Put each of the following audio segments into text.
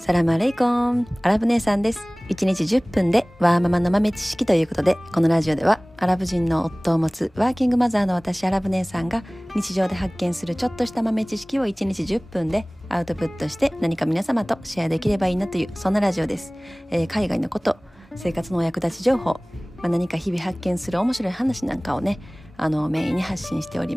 サラマレイコン。アラブ姉さんです。1日10分でワーママの豆知識ということでこのラジオではアラブ人の夫を持つワーキングマザーの私アラブ姉さんが日常で発見するちょっとした豆知識を1日10分でアウトプットして何か皆様とシェアできればいいなというそんなラジオです、えー、海外のこと生活のお役立ち情報、まあ、何か日々発見する面白い話なんかをねあのメインに発信しており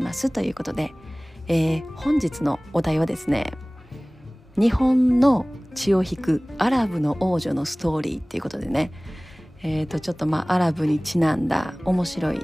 ますということで、えー、本日のお題はですね日本の血を引くアラブの王女のストーリーっていうことでね、えー、とちょっとまあアラブにちなんだ面白い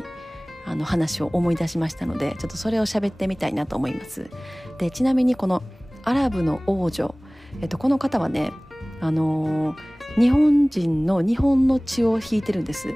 あの話を思い出しましたのでちょっとそれを喋ってみたいなと思います。でちなみにこのアラブの王女、えー、とこの方はねあのー、日本人の日本の血を引いてるんです。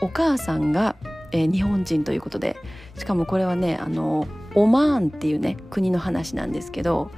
お母さんが、えー、日本人ということでしかもこれはねあのオマーンっていうね国の話なんですけど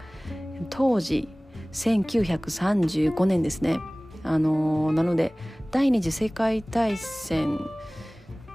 当時1935年ですね。あのなので第二次世界大戦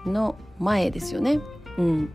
の前ですよね。うん。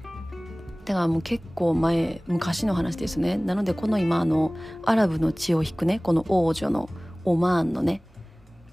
だからもう結構前昔の話ですね。なのでこの今あのアラブの血を引くねこの王女のオマーンのね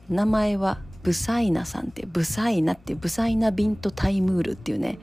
名前はブサイナさんってブサイナってブサイナ・ビント・タイムールっていうね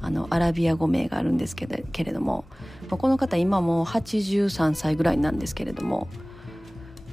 あのアラビア語名があるんですけどけれどもこの方今もう83歳ぐらいなんですけれども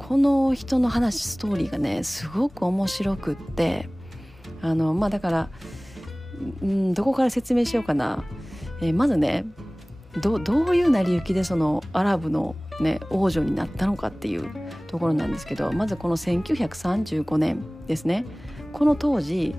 この人の話ストーリーがねすごく面白くってあのまあだからんどこから説明しようかな、えー、まずねどどういう成り行きでそのアラブの、ね、王女になったのかっていうところなんですけどまずこの1935年ですねこの当時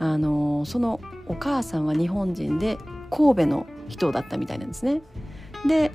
あのそのお母さんは日本人で神戸の人だったみたいなんですね。で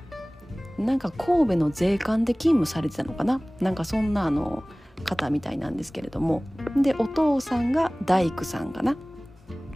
なんか神戸の税関で勤務されてたのかな？なんかそんなあの方みたいなんですけれども。でお父さんが大工さんかな、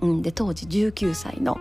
うん、で当時19歳の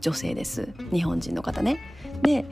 女性です。日本人の方ね。で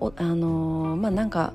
あのー、まあなんか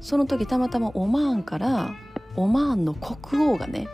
その時たまたまオマーンからオマーンの国王がね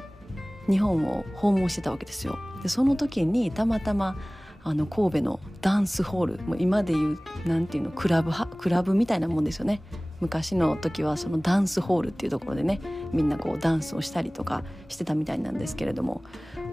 日本を訪問してたわけですよ。でその時にたまたまあの神戸のダンスホールもう今でいうなんていうのクラブクラブみたいなもんですよね。昔の時はそのダンスホールっていうところでねみんなこうダンスをしたりとかしてたみたいなんですけれども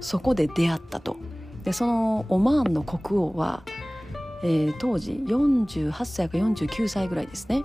そこで出会ったと。でそのオマーンの国王は、えー、当時48歳か49歳ぐらいですね。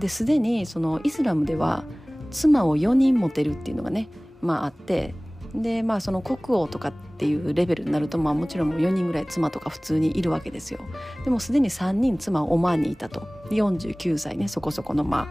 ですでにそのイスラムでは妻を4人持てるっていうのがねまああってでまあその国王とかっていうレベルになると、まあ、もちろんもう4人ぐらい妻とか普通にいるわけですよ。でもすでに3人妻オマーにいたと。49歳ねそこそこのま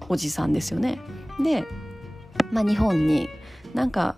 あおじさんですよね。で、まあ、日本になんか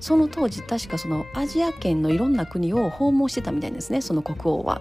その当時確かそのアジア圏のいろんな国を訪問してたみたいですね。その国王は。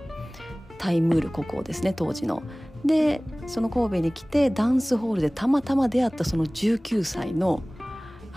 タイムール国王ですね当時の。でその神戸に来てダンスホールでたまたま出会ったその19歳の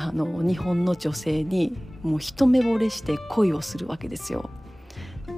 あの日本の女性にもう一目惚れして恋をするわけですよ。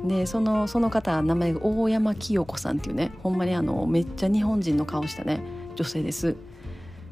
でそのその方名前が大山清子さんっていうねほんまにあのめっちゃ日本人の顔したね女性です。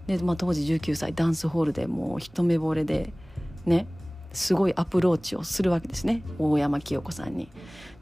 で、まあ、当時19歳ダンスホールでもう一目惚れでねすごいアプローチをするわけですね大山清子さんに。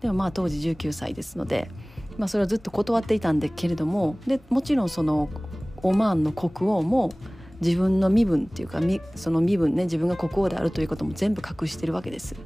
でもまあ当時19歳ですので、まあ、それをずっと断っていたんだけれどもでもちろんそのオマーンの国王も自分の身分っていうかその身分ね自分が国王であるということも全部隠してるわけです。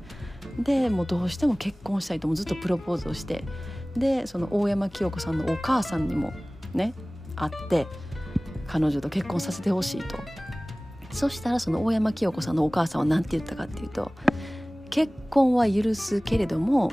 でもうどうしても結婚したいともずっとプロポーズをしてでその大山清子さんのお母さんにもね会って彼女と結婚させてほしいとそしたらその大山清子さんのお母さんは何て言ったかっていうと結婚は許すけれども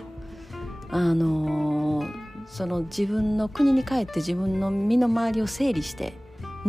あのー、その自分の国に帰って自分の身の回りを整理して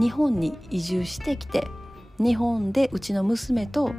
日本に移住してきて日本でうちの娘と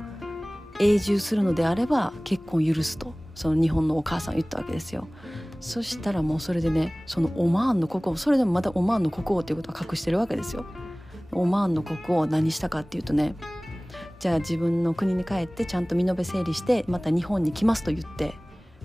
永住するのであれば結婚許すとその日本のお母さん言ったわけですよ。そしたらもうそれでねそのオマーンの国王それでもまたオマーンの国王ということは隠してるわけですよ。オマーンの国王は何したかっていうとねじゃあ自分の国に帰ってちゃんと身延べ整理してまた日本に来ますと言って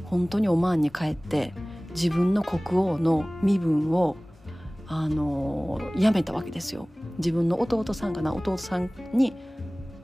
本当にオマーンに帰って自分の国王の身分をあの辞めたわけですよ。自分の弟さんかな弟さんに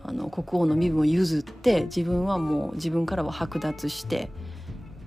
あの国王の身分を譲って自分はもう自分からは剥奪して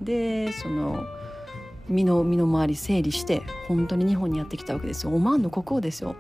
でその身の身の回り整理して本当に日本にやってきたわけですよ。オマーンの国王ですよ。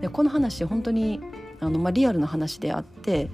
でこの話本当にあの、まあ、リアルな話であって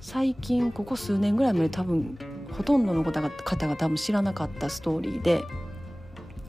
最近ここ数年ぐらいまで多分ほとんどの方が方が多分知らなかったストーリーで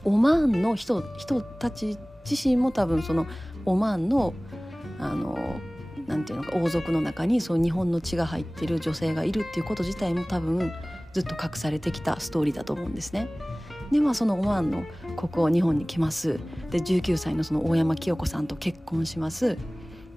オマーンの人人たち自身も多分そのオマーンのあのなんていうのか王族の中にそう日本の血が入ってる女性がいるっていうこと自体も多分ずっと隠されてきたストーリーだと思うんですね。でまあそのオマーンの国王日本に来ますで19歳のその大山清子さんと結婚します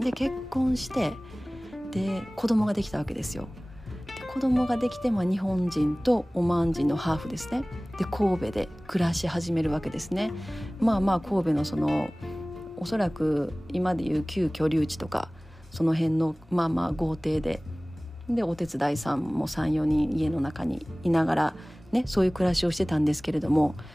で結婚してで子供ができたわけですよ。で子供ができて、まあ、日本人とオマーン人のハーフですねで神戸で暮らし始めるわけですね。まあまあ神戸のそのおそらく今でいう旧居留地とかその辺のまあまあ豪邸ででお手伝いさんも34人家の中にいながら、ね、そういう暮らしをしてたんですけれども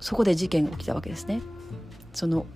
そこで事件が起きたわけですね。その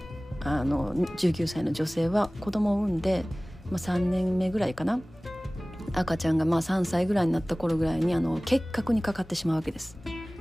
あの19歳の女性は子供を産んで、まあ、3年目ぐらいかな赤ちゃんがまあ3歳ぐらいになった頃ぐらいにあの結核にかかってしまうわけです。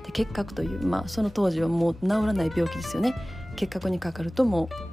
で結核という、まあ、その当時はもう治らない病気ですよね。結核にかかるともう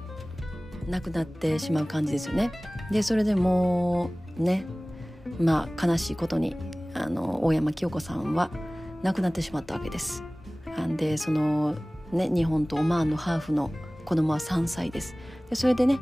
亡くなってしまう感じですよね。でそれでもうねまあ悲しいことにあの大山清子さんは亡くなってしまったわけです。でそのね日本とオマーンのハーフの子供は3歳です。でそれでね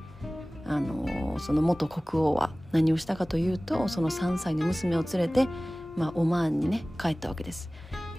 あのその元国王は何をしたかというとその3歳の娘を連れて、まあ、オマーンにね帰ったわけです。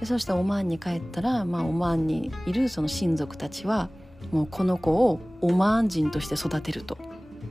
でそしてオマーンに帰ったら、まあ、オマーンにいるその親族たちはもうこの子をオマーン人として育てると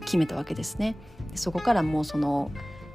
決めたわけですね。そこからもうその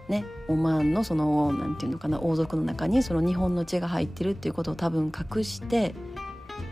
ね、オマーンのそのなんていうのかな王族の中にその日本の血が入ってるっていうことを多分隠して、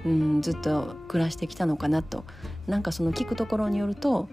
うん、ずっと暮らしてきたのかなとなんかその聞くところによると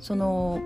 その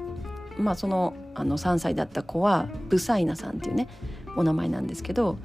まあそのあの3歳だった子はブサイナさんっていうねお名前なんですけど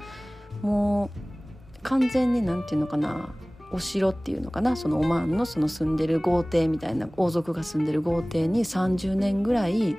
もう完全になんていうのかなお城っていうのかなそのオマーンのその住んでる豪邸みたいな王族が住んでる豪邸に30年ぐらい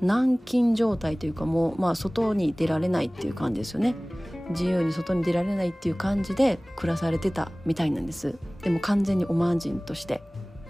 軟禁状態というかもう、まあ、外に出られないっていう感じですよね。自由に外に出られないっていう感じで暮らされてたみたいなんです。でも完全にオマーン人として。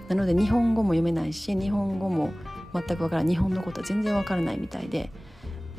なので日本語も読めないし日本語も全くわからない。日本のことは全然わからないみたいで。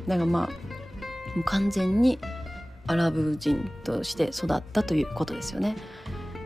だからまあ完全にアラブ人として育ったということですよね。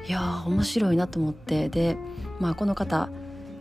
いや面白いなと思って。でまあこの方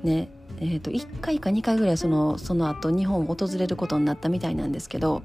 ねえー、と1回か2回ぐらいそのその後日本を訪れることになったみたいなんですけど、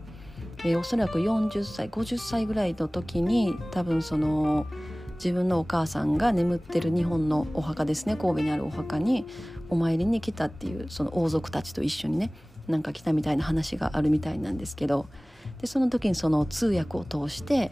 えー、おそらく40歳50歳ぐらいの時に多分その自分のお母さんが眠ってる日本のお墓ですね神戸にあるお墓にお参りに来たっていうその王族たちと一緒にねなんか来たみたいな話があるみたいなんですけどでその時にその通訳を通して、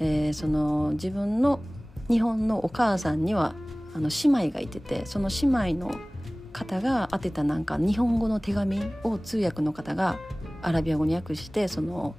えー、その自分の日本のお母さんにはあの姉妹がいててその姉妹の方が当てたなんか日本語の手紙を通訳の方がアラビア語に訳してその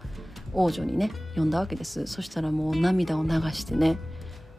王女にね読んだわけですそしたらもう涙を流してね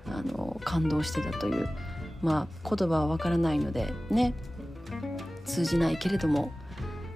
あの感動してたというまあ言葉はわからないのでね通じないけれども、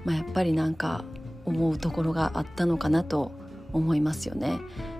まあ、やっぱりなんか思うところがあったのかなと思いますよね。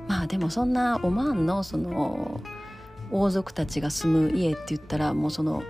まあでもそんなオマーンのその王族たちが住む家って言ったらもうその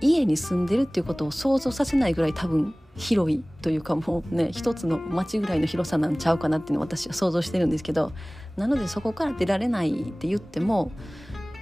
家に住んでるっていうことを想像させないぐらい多分広いというかもうね 一つの町ぐらいの広さなんちゃうかなっていうのを私は想像してるんですけど なのでそこから出られないって言っても、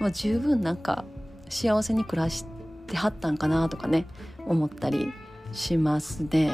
まあ、十分なんか幸せに暮らしてはったんかなとかね思ったりしますね。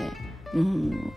うん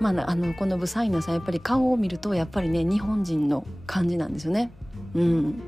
まあ、あのこのブサイナさんやっぱり顔を見るとやっぱりね日本人の感じなんですよね。うん、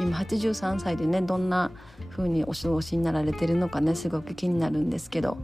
今83歳でねどんな風にお過ごしになられてるのかねすごく気になるんですけど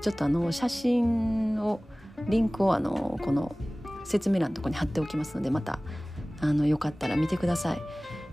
ちょっとあの写真をリンクをあのこの説明欄のとこに貼っておきますのでまたあのよかったら見てください。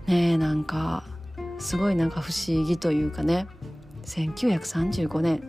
ねえなんかすごいなんか不思議というかね1935年。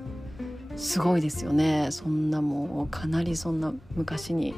すごいですよね。そんなもうかなりそんな昔に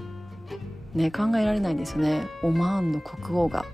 ね考えられないですよね。オマーンの国王が。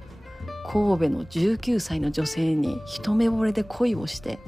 神戸の19歳の女性に一目惚れで恋をして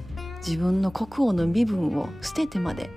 自分の国王の身分を捨ててまで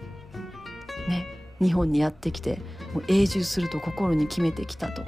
ね日本にやってきてもう永住すると心に決めてきたと。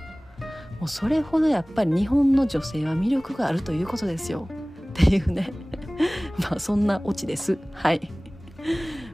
もうそれほどやっぱり日本の女性は魅力があるということですよ。っていうね。まあそんなオチです。はい。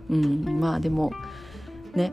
うんまあでもね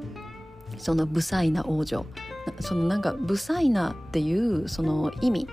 その不細な王女。そのなんかブサイナっていうその意味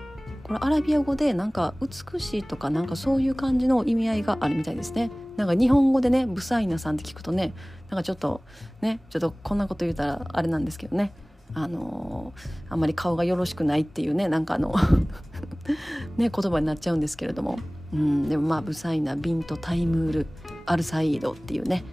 これアラビア語でなんか美しいとかなんかそういう感じの意味合いがあるみたいですね。なんか日本語でねブサイナさんって聞くとねなんかちょっとねちょっとこんなこと言うたらあれなんですけどね。あのあんまり顔がよろしくないっていうねなんかあのね言葉になっちゃうんですけれども、うん、でもまあブサイナビント・タイムール・アルサイードっていうね、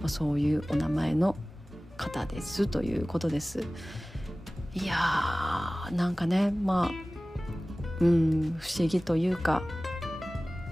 まあ、そういうお名前の方ですということです。いやーなんかねまあうん不思議というか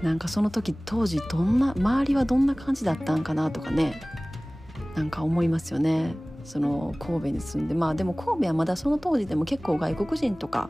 なんかその時当時どんな周りはどんな感じだったんかなとかねなんか思いますよね。その神戸に住んで。まあでも神戸はまだその当時でも結構外国人とか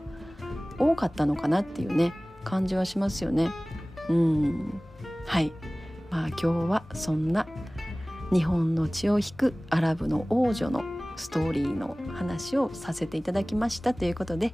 多かったのかなっていうね感じはしますよね。うん。はい。まあ今日はそんな日本の血を引くアラブの王女のストーリーの話をさせていただきましたということで、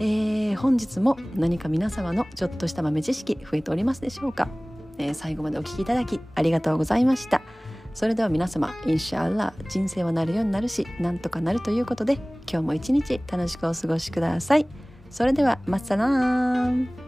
えー、本日も何か皆様のちょっとした豆知識増えておりますでしょうか、えー、最後までお聴きいただきありがとうございました。それでは皆様インシャアラ人生はなるようになるしなんとかなるということで今日も一日楽しくお過ごしください。それではまッサラーン